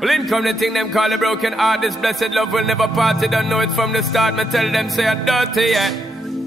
Well, in come the thing them call a broken heart. This blessed love will never part. They don't know it from the start. Me tell them say I'm dirty, yeah.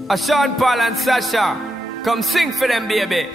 A Sean Paul and Sasha, come sing for them, baby.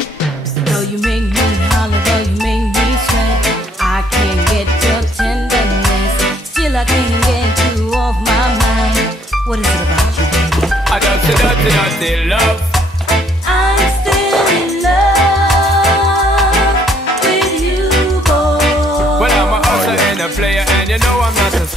Though you make me holler, though you make me sweat, I can't get your tenderness. Still, I can't get you off my mind. What is it about you, baby? I dirty, dirty, dirty love.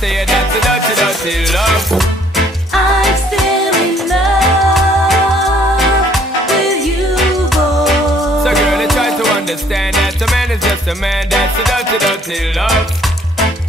I'm a stayer. Dirty, dirty love. I'm still in love with you, boy. So, girl, they try to understand that a man is just a man. That's a dirty, dirty love.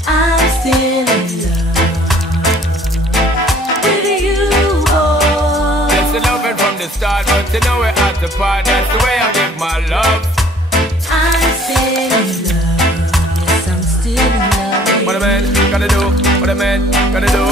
I'm still in love with you, boy. That's the loving from the start, but you know we're at the part. That's the way I give my love. I'm still in love. Yes, I'm still in love. What a man gotta do, what a man gotta do.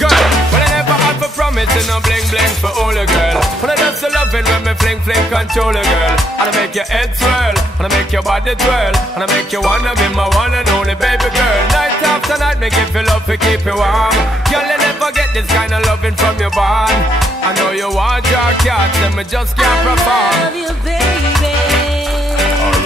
Girl, when I never had for promise and no bling bling for all a girl. When I just loving when me fling fling control a girl. And I make your head swirl, and I make your body twirl, and I make you wanna be my one and only baby girl. Night after night, give you love to keep you warm. Girl, you never get this kind of loving from your bond. I know you want your cat, and me just can't I perform. love you, baby.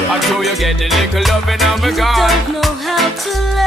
I know you get the little loving me You gone. don't know how to love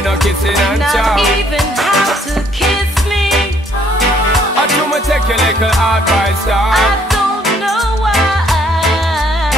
for no kissing and Not even how to kiss me. I do me take your little advice I down. don't know why.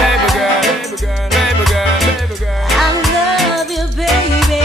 Baby girl, baby girl, baby girl, baby girl. I love you, baby.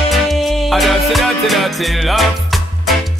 I dirty, dirty, dirty love.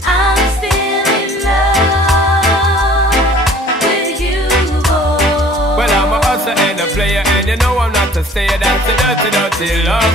I'm still in love with you, boy. Well, I'm a hustler and a player, and you know I'm not a stayer. That's the dirty, dirty love.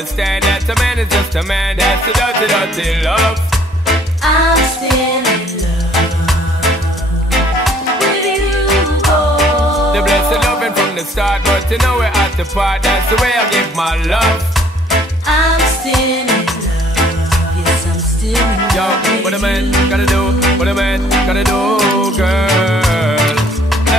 Understand that a man is just a man? That's the dirty, dirty love. I'm still in love with you, boy. The blessed loving from the start, but you know we're at the part. That's the way I give my love. I'm still in love. Yes, I'm still in love. with what a man gotta do,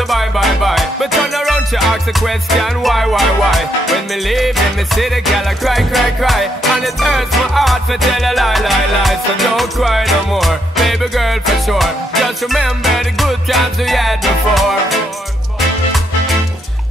say bye, bye, bye. But turn around, she ask the question, why, why, why? When me leave in me city, girl, I cry, cry, cry. And it hurts my heart to tell a lie, lie, lie. So don't cry no more, baby girl, for sure. Just remember the good times we had before.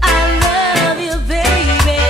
I love you, baby.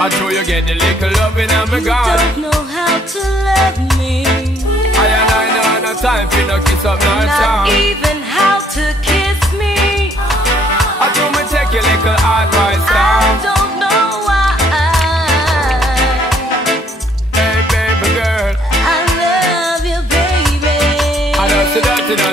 I know you get the little loving and me You don't know how to love me. I and I know no time for no kiss up, no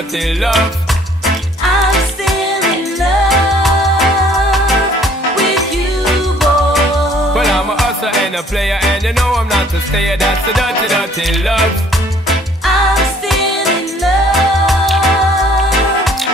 dirty, dirty love. I'm still in love with you, boy. Well, I'm a hustler and a player, and you know I'm not a stayer. That's the dirty, dirty love. I'm still in love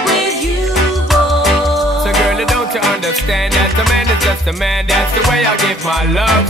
with you, boy. So, girl, don't you understand that a man is just a man? That's the way I give my love.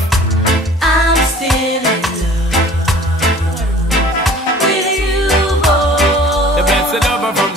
I'm still in love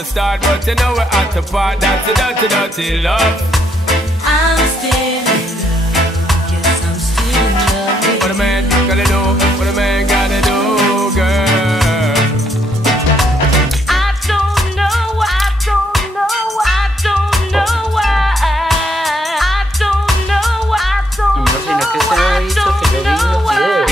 the start, but you know we're at the part. That's the dirty, dirty love. I'm still in love. Yes, I'm still in love What a man gotta do, what a man gotta do, girl. I don't know, I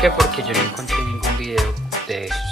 qué? Porque yo no encontré ningún video de esos.